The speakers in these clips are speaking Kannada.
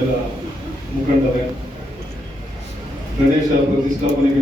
ಎಲ್ಲ ಮುಖಂಡರೆ, ಗಣೇಶ ಪ್ರತಿಷ್ಠಾಪನೆಗೆ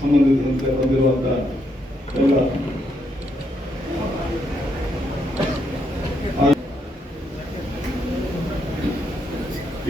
ಸಂಬಂಧಿಸಿದಂತೆ ಬಂದಿರುವಂತ ಎಲ್ಲ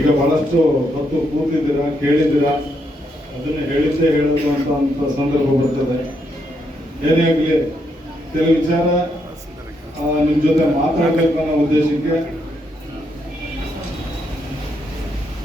ಈಗ ಬಹಳಷ್ಟು ಹೊತ್ತು ಕೂತಿದ್ದೀರಾ, ಕೇಳಿದ್ದೀರಾ? ಅದನ್ನು ಹೇಳಿದ್ದೇ ಹೇಳುವಂತ ಅಂತ ಅಂತ ಸಂದರ್ಭ ಬರ್ತದೆ. ಏನೇ ಆಗಲಿ ಕೆಲವು ವಿಚಾರ ನಿಮ್ಮ ಜೊತೆ ಮಾತಾಡಬೇಕು ಅನ್ನೋ ಉದ್ದೇಶಕ್ಕೆ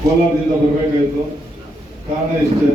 ಕೋಲಾರದಿಂದ ಬರಬೇಕಾಯ್ತು ಕಾರಣ ಇಷ್ಟೇ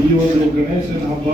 ಈ ಒಂದು ಗಣೇಶನ ಹಬ್ಬ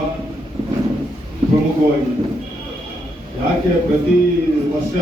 ಪ್ರಮುಖವಾಗಿ ಯಾಕೆ ಪ್ರತಿ ವರ್ಷ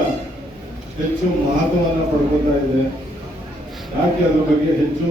ಹೆಚ್ಚು ಮಹತ್ವವನ್ನು ಪಡ್ಕೊತಾ ಇದೆ ಯಾಕೆ ಅದ್ರ ಬಗ್ಗೆ ಹೆಚ್ಚು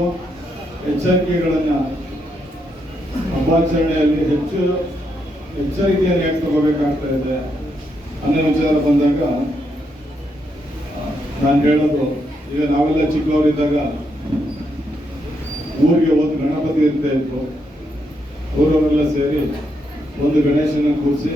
ಎಚ್ಚರಿಕೆಗಳನ್ನ ಹಬ್ಬಾಚರಣೆಯಲ್ಲಿ ಹೆಚ್ಚು ಎಚ್ಚರಿಕೆಯನ್ನು ಯಾಕೆ ತಗೋಬೇಕಾಗ್ತಾ ಇದೆ ಅನ್ನೋ ವಿಚಾರ ಬಂದಾಗ ನಾನು ಹೇಳೋದು ಈಗ ನಾವೆಲ್ಲ ಚಿಕ್ಕವರಿದ್ದಾಗ ಊರಿಗೆ ಒಂದು ಗಣಪತಿ ಇರ್ತಾ ಇತ್ತು ಊರವರೆಲ್ಲ ಸೇರಿ ಒಂದು ಗಣೇಶನ ಕೂರಿಸಿ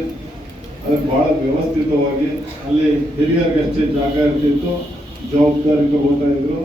ಅದಕ್ಕೆ ಬಹಳ ವ್ಯವಸ್ಥಿತವಾಗಿ ಅಲ್ಲಿ ಹಿರಿಯರಿಗೆ ಅಷ್ಟೇ ಜಾಗ ಇರ್ತಿತ್ತು. ಜವಾಬ್ದಾರಿ ತಗೋತಾ ಇದ್ರು.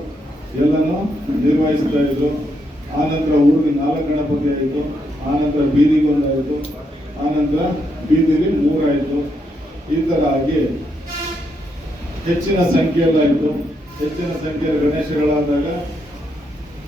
ಎಲ್ಲನೂ ನಿರ್ವಹಿಸ್ತಾ ಇದ್ರು. ಆನಂತರ ಊರಿಗೆ ನಾಲ್ಕು ಗಣಪತಿ ಆಯಿತು. ಆನಂತರ ಬೀದಿಗೆ ಒಂದಾಯಿತು ಆನಂತರ ಬೀದಿಲಿ ಮೂರಾಯಿತು ಈ ಥರ ಆಗಿ ಹೆಚ್ಚಿನ ಸಂಖ್ಯೆಯಲ್ಲಾಯಿತು. ಹೆಚ್ಚಿನ ಸಂಖ್ಯೆಯಲ್ಲಿ ಗಣೇಶಗಳಾದಾಗ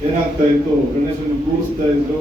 ಏನಾಗ್ತಾ ಇತ್ತು? ಗಣೇಶನ ಕೂಡಿಸ್ತಾ ಇದ್ರು.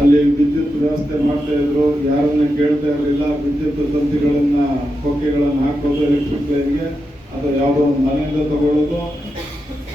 ಅಲ್ಲಿ ವಿದ್ಯುತ್ ವ್ಯವಸ್ಥೆ ಮಾಡ್ತಾ ಇದ್ರು. ಯಾರನ್ನ ಕೇಳ್ತಾ ಇರಲಿಲ್ಲ. ವಿದ್ಯುತ್ ತಂತಿಗಳನ್ನ, ಕೊಕ್ಕೆಗಳನ್ನ ಹಾಕೋದು ಎಲೆಕ್ಟ್ರಿಕ್ ಲೈನ್ಗೆ ಅಥವಾ ಯಾವುದೋ ಒಂದು ಮನೆಯಿಂದ ತಗೊಳ್ಳೋದು.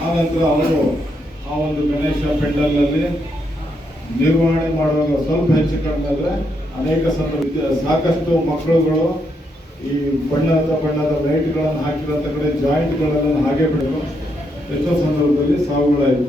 ಆನಂತರ ಅವರು ಆ ಒಂದು ಗಣೇಶ ಪೆಂಡಲ್ನಲ್ಲಿ ನಿರ್ವಹಣೆ ಮಾಡುವಾಗ ಸ್ವಲ್ಪ ಹೆಚ್ಚು ಕಡಿಮೆ ಆದರೆ ಅನೇಕ ಸಂದರ್ಭ ಸಾಕಷ್ಟು ಮಕ್ಕಳುಗಳು ಈ ಬಣ್ಣದ ಬಣ್ಣದ ಲೈಟ್ಗಳನ್ನು ಹಾಕಿರೋಂಥ ಕಡೆ ಜಾಯಿಂಟ್ಗಳನ್ನು ಹಾಗೆ ಬಿಡಲು ಎಷ್ಟೋ ಸಂದರ್ಭದಲ್ಲಿ ಸಾವುಗಳಾಯಿತು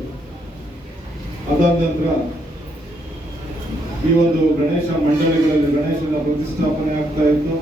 ಅದಾದ ನಂತರ ಈ ಒಂದು ಗಣೇಶ ಮಂಡಳಿಗಳಲ್ಲಿ ಗಣೇಶನ ಪ್ರತಿಷ್ಠಾಪನೆ ಆಗ್ತಾ ಇತ್ತು.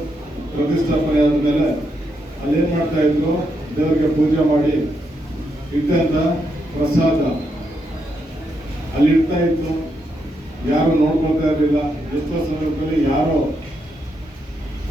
ಪ್ರತಿಷ್ಠಾಪನೆ ಆದ್ಮೇಲೆ ಅಲ್ಲೇನ್ ಮಾಡ್ತಾ ಇದ್ರು ದೇವರಿಗೆ ಪೂಜೆ ಮಾಡಿ ಇಟ್ಟಂತ ಪ್ರಸಾದ ಅಲ್ಲಿ ಇಡ್ತಾ ಇತ್ತು. ಯಾರು ನೋಡ್ಕೊಳ್ತಾ ಇರಲಿಲ್ಲ. ಎಷ್ಟೋ ಸಂದರ್ಭದಲ್ಲಿ ಯಾರೋ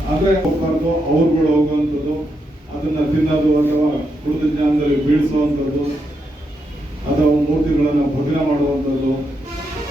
ಅಂದ್ರೆ ಹೋಗ್ಬಾರ್ದು ಅವ್ರುಗಳು ಹೋಗುವಂಥದ್ದು, ಅದನ್ನ ತಿನ್ನೋದು ಅಥವಾ ಕುಡಿದ ಜ್ಞಾನದಲ್ಲಿ ಬೀಳಿಸುವಂಥದ್ದು, ಅಥವಾ ಮೂರ್ತಿಗಳನ್ನ ಭಗ್ನ ಮಾಡುವಂಥದ್ದು,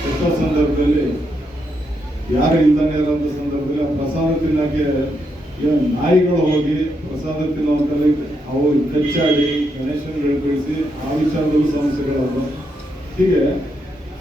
ಎಷ್ಟೋ ಸಂದರ್ಭದಲ್ಲಿ ಯಾರು ಇಲ್ದಾನೆ ಇರೋಂಥ ಸಂದರ್ಭದಲ್ಲಿ ಆ ಪ್ರಸಾದ ತಿನ್ನಕ್ಕೆ ನಾಯಿಗಳು ಹೋಗಿ ಪ್ರಸಾದ ತಿನ್ನುವಂಥದ್ದು ಅವು ಕಚ್ಚಾಡಿ ಗಣೇಶನ ಬೀಳಿಸಿ ಆ ವಿಚಾರದಲ್ಲೂ ಸಮಸ್ಯೆಗಳಾದವು ಹೀಗೆ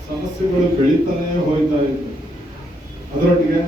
ಸಮಸ್ಯೆಗಳು ಬೆಳೀತಾನೆ ಹೋಯ್ತಾ ಇತ್ತು. ಅದರೊಟ್ಟಿಗೆ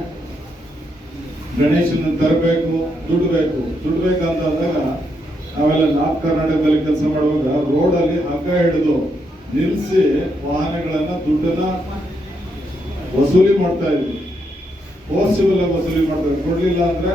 ಗಣೇಶನ ತರಬೇಕು ದುಡ್ಡು ಬೇಕು ದುಡ್ಡು ಬೇಕಂತ ಅಂದಾಗ ನಾವೆಲ್ಲ ನಾರ್ತ್ ಕರ್ನಾಟಕದಲ್ಲಿ ಕೆಲಸ ಮಾಡುವಾಗ ರೋಡಲ್ಲಿ ಹಗ್ಗ ಹಿಡಿದು ನಿಲ್ಲಿಸಿ ವಾಹನಗಳನ್ನ ದುಡ್ಡನ್ನ ವಸೂಲಿ ಮಾಡ್ತಾ ಇದ್ವಿ. ಪೋಸ್ಟಿಬಲ್ ಆಗಿ ವಸೂಲಿ ಮಾಡ್ತಾ ಕೊಡ್ಲಿಲ್ಲ ಅಂದ್ರೆ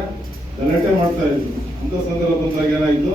ಗಲಾಟೆ ಮಾಡ್ತಾ ಇದ್ವಿ. ಅಂತ ಸಂದರ್ಭ ಬಂದಾಗ ಏನಾಯ್ತು?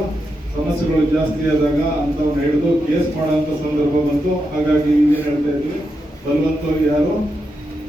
ಸಮಸ್ಯೆಗಳು ಜಾಸ್ತಿ ಆದಾಗ ಅಂತವನ್ನ ಹಿಡಿದು ಕೇಸ್ ಮಾಡುವಂತ ಸಂದರ್ಭ ಬಂತು. ಹಾಗಾಗಿ ಹಿಂದೆ ಹೇಳ್ತಾ ಇದ್ವಿ? ಬಲವಂತವಾಗಿ ಯಾರು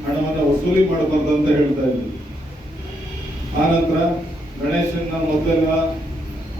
ಹಣವನ್ನ ವಸೂಲಿ ಮಾಡಬಾರ್ದು ಅಂತ ಹೇಳ್ತಾ ಇದ್ವಿ. ಆನಂತರ ಗಣೇಶನ ಮೊದಲ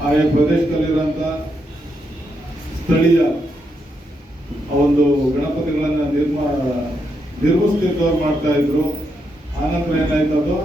ಆಯಾ ಪ್ರದೇಶದಲ್ಲಿರುವಂತ ಸ್ಥಳೀಯ ಒಂದು ಗಣಪತಿಗಳನ್ನ ನಿರ್ಮಾ, ನಿರ್ಮಿಸ್ತಿದ್ದವ್ರು ಮಾಡ್ತಾ ಇದ್ರು. ಆನಂತರ ಏನಾಯ್ತು ಅದು?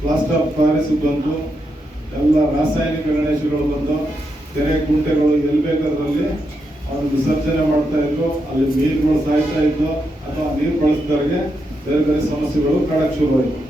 ಪ್ಲಾಸ್ಟರ್ ಆಫ್ ಪ್ಯಾರಿಸ್ ಬಂತು ಎಲ್ಲ ರಾಸಾಯನಿಕ ಗಣೇಶಗಳು ಬಂದು ಕೆರೆ ಕುಂಟೆಗಳು ಎಲ್ಲಿ ಬೇಕಾದ್ರಲ್ಲಿ ಅವ್ರು ವಿಸರ್ಜನೆ ಮಾಡ್ತಾ ಇದ್ರು. ಅಲ್ಲಿ ನೀರುಗಳು ಸಾಯ್ತಾ ಇದ್ದು ಅಥವಾ ನೀರು ಬಳಸಿದವರಿಗೆ ಬೇರೆ ಬೇರೆ ಸಮಸ್ಯೆಗಳು ಕಾಡಕ್ ಶುರುವಾಯಿತು.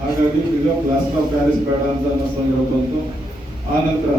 ಹಾಗಾಗಿ ಈಗ ಪ್ಲಾಸ್ಟರ್ ಆಫ್ ಪ್ಯಾರಿಸ್ ಬೇಡ ಅಂತ ಅನ್ನೋ ಬಂತು. ನಂತರ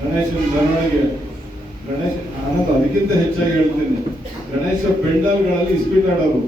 ಗಣೇಶನ ಮೆರವಣಿಗೆ, ಗಣೇಶ ಆನಂದ ಅದಕ್ಕಿಂತ ಹೆಚ್ಚಾಗಿ ಹೇಳ್ತೀನಿ. ಗಣೇಶ ಪೆಂಡಲ್ಗಳಲ್ಲಿ ಇಸ್ಪೀಟ್ ಆಡೋರು.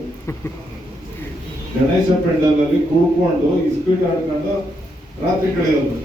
ಗಣೇಶ ಪೆಂಡಲ್ ಅಲ್ಲಿ ಕೂಡ್ಕೊಂಡು ಇಸ್ಪೀಟ್ ಆಡ್ಕೊಂಡು ರಾತ್ರಿ ಕಳೆಯೋದು.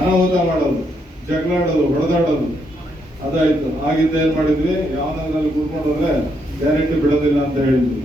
ಅನಾಹುತ ಮಾಡೋದು, ಜಗಳ ಆಡೋದು, ಹೊಡೆದಾಡೋದು. ಅದಾಯ್ತು. ಆಗಿದ್ದ ಏನ್ ಮಾಡಿದ್ವಿ? ಯಾವನಾದ್ರಲ್ಲಿ ಕೂತ್ಕೊಂಡ್ರೆ ಗ್ಯಾರಂಟಿ ಬಿಡೋದಿಲ್ಲ ಅಂತ ಹೇಳಿದ್ವಿ.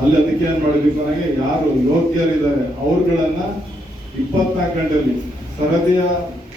ಅಲ್ಲಿ ಅದಕ್ಕೆ ಏನ್ ಮಾಡಿದ್ವಿ ಕೊನೆಗೆ ಯಾರು ಯೋಗ್ಯರಿದ್ದಾರೆ, ಅವ್ರುಗಳನ್ನ ಇಪ್ಪತ್ನಾಲ್ಕು ಗಂಟೆಯಲ್ಲಿ ಸರದಿಯ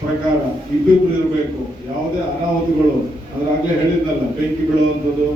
ಪ್ರಕಾರ ಇಬ್ಬಿಬ್ರು ಇರಬೇಕು, ಯಾವುದೇ ಅನಾಹುತಗಳು, ಅದ್ರಾಗ್ಲೇ ಹೇಳಿದ್ನಲ್ಲ ಬೆಂಕಿ ಬೀಳುವಂಥದ್ದು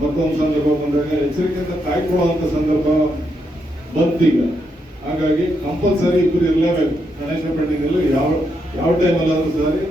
ಮತ್ತೊಂದು ಸಂದರ್ಭ ಬಂದಾಗ ಎಚ್ಚರಿಕೆಯಿಂದ ಕಾಯ್ಕೊಳ್ಳುವಂಥ ಸಂದರ್ಭ ಬಂತೀಗ ಹಾಗಾಗಿ ಕಂಪಲ್ಸರಿ ಇಬ್ಬರು ಇರಲೇಬೇಕು. ಗಣೇಶ ಪಂಡಿತಲ್ಲಿ ಯಾವ ಯಾವ ಟೈಮಲ್ಲಾದರೂ ಸರಿ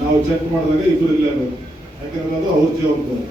ನಾವು ಚೆಕ್ ಮಾಡಿದಾಗ ಇಬ್ಬರು ಇರಲೇಬೇಕು. ಯಾಕಂದ್ರೆ ಅದು ಅವ್ರ ಜವಾಬ್ದಾರಿ.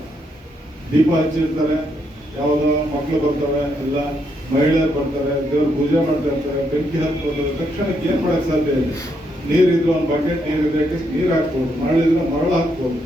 ದೀಪ ಹಚ್ಚಿರ್ತಾರೆ. ಯಾವುದೋ ಮಕ್ಕಳು ಬರ್ತವೆ ಎಲ್ಲ ಮಹಿಳೆಯರು ಬರ್ತಾರೆ, ದೇವ್ರು ಪೂಜೆ ಮಾಡ್ತಾ ಇರ್ತಾರೆ, ಬೆಂಕಿ ಬರ್ತಾರೆ ತಕ್ಷಣಕ್ಕೆ ಏನು ಮಾಡಕ್ ಸಾಧ್ಯ ಇಲ್ಲ ನೀರಿದ್ರು ಒಂದು ಬಕೆಟ್ ನೀರು ಇದಕ್ಕೆ ನೀರು ಹಾಕ್ಬೋದು, ಮರಳಿದ್ರೆ ಮರಳು ಹಾಕ್ಬೋದು.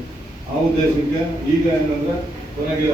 ಆ ಉದ್ದೇಶಕ್ಕೆ ಈಗ ಏನಂದ್ರೆ ಕೊನೆಗೆ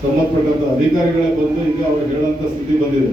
ಸಂಬಂಧಪಟ್ಟಂತ ಅಧಿಕಾರಿಗಳೇ ಬಂದು ಈಗ ಅವ್ರು ಹೇಳೋಂಥ ಸ್ಥಿತಿ ಬಂದಿದೆ.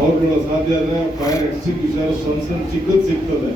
ಅವ್ರುಗಳು ಸಾಧ್ಯ ಆದ್ರೆ ಫೈರ್ ಎಕ್ಸಿಕ್ಯೂಷನ್ ಸಣ್ಣ ಸಣ್ಣ ಚಿಕ್ಕದ್ ಸಿಗ್ತದೆ.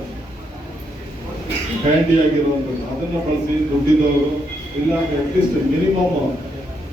ಹ್ಯಾಂಡಿ ಆಗಿರುವಂಥದ್ದು ಅದನ್ನ ಬಳಸಿ ದುಡ್ಡಿದವರು, ಇಲ್ಲ ಅಟ್ಲೀಸ್ಟ್ ಮಿನಿಮಮ್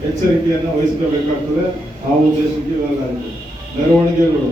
ಎಚ್ಚರಿಕೆಯನ್ನ ವಹಿಸ್ಕೋಬೇಕಾಗ್ತದೆ. ಆ ಉದ್ದೇಶಕ್ಕೆ ಇವೆಲ್ಲ ಮೆರವಣಿಗೆಗಳು.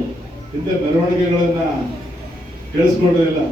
ಹಿಂದೆ ಮೆರವಣಿಗೆಗಳನ್ನ ಕೇಳಿಸ್ಕೊಂಡಿರಲಿಲ್ಲ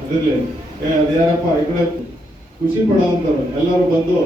ಅದರಲ್ಲಿ ಅದ್ಯಾರಪ್ಪ ಈ ಕಡೆ ಖುಷಿ ಪಡೋವಂಥವ್ರು. ಎಲ್ಲರೂ ಬಂದು,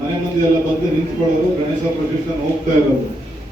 ಮನೆ ಮಂದಿ ಎಲ್ಲ ಬಂದು ನಿಂತ್ಕೊಳ್ಳೋರು, ಗಣೇಶ ಪ್ರತಿಷ್ಠಾನ ಹೋಗ್ತಾ ಇರೋದು.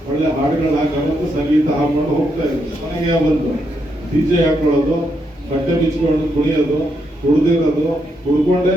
ಒಳ್ಳೆ ಹಾಡುಗಳು ಹಾಕೊಂಡು ಸಂಗೀತ ಹಾಕೊಂಡು ಹೋಗ್ತಾ ಇರೋದು. ಮನೆಗೆ ಬಂದು, ಡಿ ಜೆ ಹಾಕೊಳ್ಳೋದು ಬಟ್ಟೆ ಬಿಚ್ಕೊಂಡು ಕುಣಿಯೋದು, ಕುಡ್ದಿರೋದು, ಕುಡ್ಕೊಂಡೇ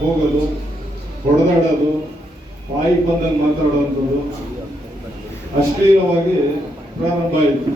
ಹೋಗೋದು, ಹೊಡೆದಾಡೋದು. ಬಾಯಿಗೆ ಬಂದಲ್ಲಿ ಮಾತಾಡುವಂಥದ್ದು ಅಶ್ಲೀಲವಾಗಿ ಪ್ರಾರಂಭ ಆಯಿತು.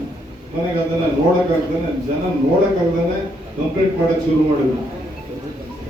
ನನಗೆ ಅದನ್ನು ನೋಡೋಕ್ಕಾಗ್ದಾನೆ, ಜನ ನೋಡೋಕ್ಕಾಗ್ದಾನೆ ಕಂಪ್ಲೀಟ್ ಮಾಡಕ್ ಶುರು ಮಾಡಿದ್ರು.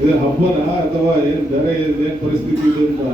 ಇದು ಹಬ್ಬನ ಅಥವಾ ಏನ್ ಬೇರೆ ಏನು ಪರಿಸ್ಥಿತಿ ಇದೆ ಅಂತ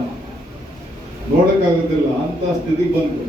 ನೋಡೋಕ್ಕಾಗೋದಿಲ್ಲ, ಅಂತ ಸ್ಥಿತಿಗೆ ಬಂತು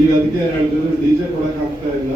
ಈಗ ಅದಕ್ಕೆ ಹೇಳ್ತಿದ್ರು, ಡಿ ಜೆ ಕೊಡೋಕ್ಕಾಗ್ತಾ ಇಲ್ಲ.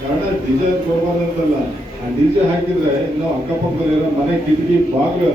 ಕಾರಣ ಡಿ ಜೆ ಕೊಡಬಾರ್ದಂತಲ್ಲ ಆ ಡಿ ಜೆ ಹಾಕಿದ್ರೆ ಇನ್ನು ಅಕ್ಕಪಕ್ಕದಲ್ಲಿರೋ ಮನೆ ಕಿಟಕಿ ಬಾಗ್ಲು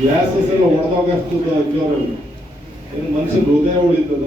ಗ್ಯಾಸಸ್ ಎಲ್ಲ ಅಷ್ಟು ಜೋರಲ್ಲಿ ಏನು ಮನುಷ್ಯನ ಹೃದಯ ಉಳಿತದ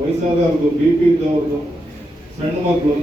ವಯಸ್ಸಾದವ್ರದ್ದು ಬಿ ಪಿ ಇದ್ದವ್ರದ್ದು ಸಣ್ಣ ಮಕ್ಕಳು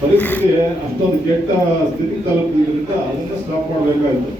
ಪರಿಸ್ಥಿತಿ ಅಷ್ಟೊಂದು ಕೆಟ್ಟ ಸ್ಥಿತಿ ತಲುಪಿದ್ರಿಂದ ಅದನ್ನ ಸ್ಟಾಪ್ ಮಾಡಬೇಕಾಯ್ತು.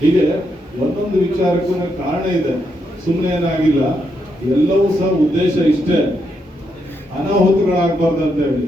ಹೀಗೆ ಒಂದೊಂದು ವಿಚಾರಕ್ಕೂ ಕಾರಣ ಇದೆ. ಸುಮ್ಮನೆ ಏನಾಗಿಲ್ಲ. ಎಲ್ಲವೂ ಸಹ ಉದ್ದೇಶ ಇಷ್ಟೇ. ಅನಾಹುತಗಳಾಗಬಾರ್ದು ಅಂತ ಹೇಳಿ.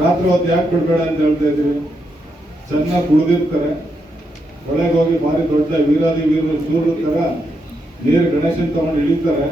ರಾತ್ರಿ ಹೊತ್ತು ಯಾಕೆ ಬಿಡ್ಬೇಡ ಅಂತ ಹೇಳ್ತಾ ಇದ್ದೀವಿ ಚೆನ್ನಾಗಿ ಕುಡಿದಿರ್ತಾರೆ ಒಳಗೆ ಹೋಗಿ ಭಾರಿ ದೊಡ್ಡ ವೀರಾದಿ ವೀರ ಸೂರ್ಯ ತರ ನೀರು ಗಣೇಶನ್ ತಗೊಂಡು ಇಳಿತಾರೆ.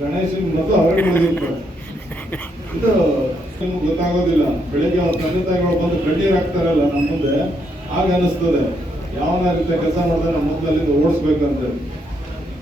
ಗಣೇಶನ್ ಮತ್ತು ಹೊರಗೆ ಇದು ನಿಮ್ಗೆ ಗೊತ್ತಾಗೋದಿಲ್ಲ. ಬೆಳಿಗ್ಗೆ ಅವ್ರ ತಂದೆ ತಾಯಿಗಳು ಬಂದು ಕಣ್ಣೀರ್ ಹಾಕ್ತಾರಲ್ಲ ನಮ್ಮ ಮುಂದೆ, ಆಗ ಅನಿಸ್ತದೆ. ಯಾವನ ರೀತಿಯ ಕೆಲಸ ಮಾಡಿದ್ರೆ ನಮ್ಮ ಮೊದಲಲ್ಲಿಂದ ಓಡಿಸ್ಬೇಕಂತ.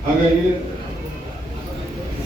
ಹಾಗಾಗಿ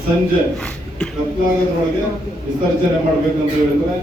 ಸಂಜೆ ಕತ್ಲಾಗೋದ್ರೊಳಗೆ ವಿಸರ್ಜನೆ ಮಾಡ್ಬೇಕಂತ ಹೇಳಿದ್ರೆ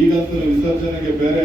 ಈಗಂತೂ ವಿಸರ್ಜನೆಗೆ ಬೇರೆ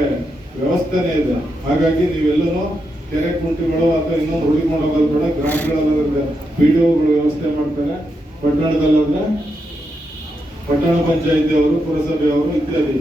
ವ್ಯವಸ್ಥೆನೇ ಇದೆ. ಹಾಗಾಗಿ ನೀವೆಲ್ಲನೂ ಕೆರೆ ಕುಂಟಿಗಳು ಅಥವಾ ಇನ್ನೊಂದು ಹುಡುಗಿ ಪಿ ಡಿ ವ್ಯವಸ್ಥೆ ಮಾಡ್ತಾರೆ. ಪಟ್ಟಣದಲ್ಲಾದ್ರೆ ಪಟ್ಟಣ ಪಂಚಾಯತಿ ಅವರು ಪುರಸಭೆಯವರು ಇತ್ಯಾದಿ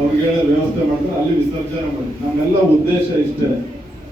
ಅವ್ರಿಗೆ ವ್ಯವಸ್ಥೆ ಮಾಡ್ತಾರೆ ಅಲ್ಲಿ ವಿಸರ್ಜನೆ ಮಾಡಿ. ನಮ್ಮೆಲ್ಲ ಉದ್ದೇಶ ಇಷ್ಟೇ.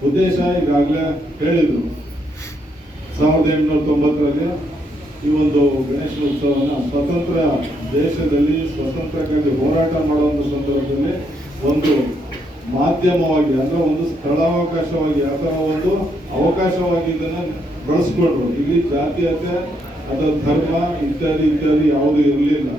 ಉದ್ದೇಶ ಈಗಾಗಲೇ ಹೇಳಿದ್ರು. ಸಾವಿರದ ಎಂಟುನೂರ ತೊಂಬತ್ತರಲ್ಲಿ ಈ ಒಂದು ಗಣೇಶ ಉತ್ಸವನ ಸ್ವತಂತ್ರ ದೇಶದಲ್ಲಿ ಸ್ವತಂತ್ರಕ್ಕಾಗಿ ಹೋರಾಟ ಮಾಡುವಂತ ಸಂದರ್ಭದಲ್ಲಿ ಒಂದು ಮಾಧ್ಯಮವಾಗಿ ಅಂದ್ರೆ ಒಂದು ಸ್ಥಳಾವಕಾಶವಾಗಿ ಅಥವಾ ಒಂದು ಅವಕಾಶವಾಗಿ ಇದನ್ನ ಬಳಸ್ಕೊಂಡ್ರು ಇಲ್ಲಿ ಜಾತೀಯತೆ ಅಥವಾ ಧರ್ಮ, ಇತ್ಯಾದಿ ಇತ್ಯಾದಿ ಯಾವುದು ಇರಲಿಲ್ಲ.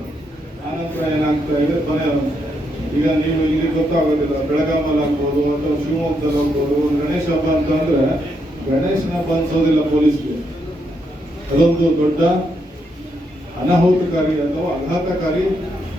ಆನಂತರ ಏನಾಗ್ತಾ ಇದೆ? ಕೊನೆ ಈಗ ನೀವು ಇಲ್ಲಿ ಗೊತ್ತಾಗೋದಿಲ್ಲ. ಬೆಳಗಾಮಲ್ಲಿ ಆಗ್ಬೋದು, ಅಥವಾ ಶಿವಮೊಗ್ಗದಲ್ಲಿ ಆಗ್ಬೋದು ಗಣೇಶ ಹಬ್ಬ ಅಂತಂದ್ರೆ ಗಣೇಶನ ಹಬ್ಬ ಪೊಲೀಸ್ಗೆ. ಅದೊಂದು ದೊಡ್ಡ ಅನಾಹುತಕಾರಿ ಅಥವಾ ಆಘಾತಕಾರಿ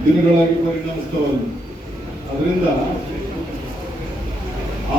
ದಿನಗಳಾಗಿ ಪರಿಣಮಿಸ್ತವಲ್ಲ ಅದರಿಂದ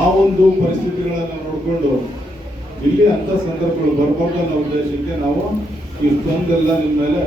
ಆ ಒಂದು ಪರಿಸ್ಥಿತಿಗಳನ್ನು ನೋಡಿಕೊಂಡು ಇಲ್ಲಿ ಅಂತ ಸಂದರ್ಭಗಳು ಬರಬಾರ್ದು ಅನ್ನೋ ಉದ್ದೇಶಕ್ಕೆ ನಾವು ಇಷ್ಟೊಂದೆಲ್ಲ ನಿಮ್ಮ ಮೇಲೆ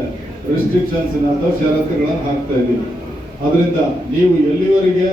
ರೆಸ್ಟ್ರಿಕ್ಷನ್ಸ್ ಅಥವಾ ಷರತ್ತುಗಳನ್ನು ಹಾಕ್ತಾ ಇದ್ದೀವಿ. ಅದರಿಂದ ನೀವು ಎಲ್ಲಿವರೆಗೆ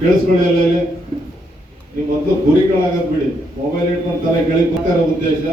ಕೇಳಿಸ್ಕೊಳ್ಳಿ ಅಲ್ಲ ನೀವು ಮೊದಲು ಗುರಿಗಳಾಗದ್ ಬಿಡಿ. ಮೊಬೈಲ್ ಇಟ್ಕೊಂಡು ಕೆಳಗೆ ಇರೋ ಉದ್ದೇಶ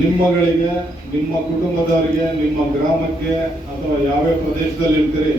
ನಿಮ್ಮಗಳಿಗೆ ನಿಮ್ಮ ಕುಟುಂಬದವರಿಗೆ, ನಿಮ್ಮ ಗ್ರಾಮಕ್ಕೆ ಅಥವಾ ಯಾವ್ಯಾವ ಪ್ರದೇಶದಲ್ಲಿ ಇರ್ತೀರಿ,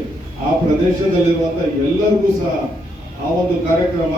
ಆ ಪ್ರದೇಶದಲ್ಲಿರುವಂತ ಎಲ್ಲರಿಗೂ ಸಹ ಆ ಒಂದು ಕಾರ್ಯಕ್ರಮ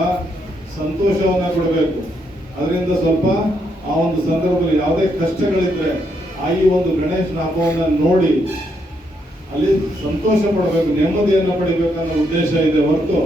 ಸಂತೋಷವನ್ನ ಕೊಡಬೇಕು. ಅದರಿಂದ ಸ್ವಲ್ಪ ಆ ಒಂದು ಸಂದರ್ಭದಲ್ಲಿ ಯಾವುದೇ ಕಷ್ಟಗಳಿದ್ರೆ ಆ ಈ ಒಂದು ಗಣೇಶನ ಹಬ್ಬವನ್ನು ನೋಡಿ ಅಲ್ಲಿ ಸಂತೋಷ ಪಡಬೇಕು, ನೆಮ್ಮದಿಯನ್ನು ಪಡಿಬೇಕನ್ನೋ ಉದ್ದೇಶ ಇದೆ ಹೊರತು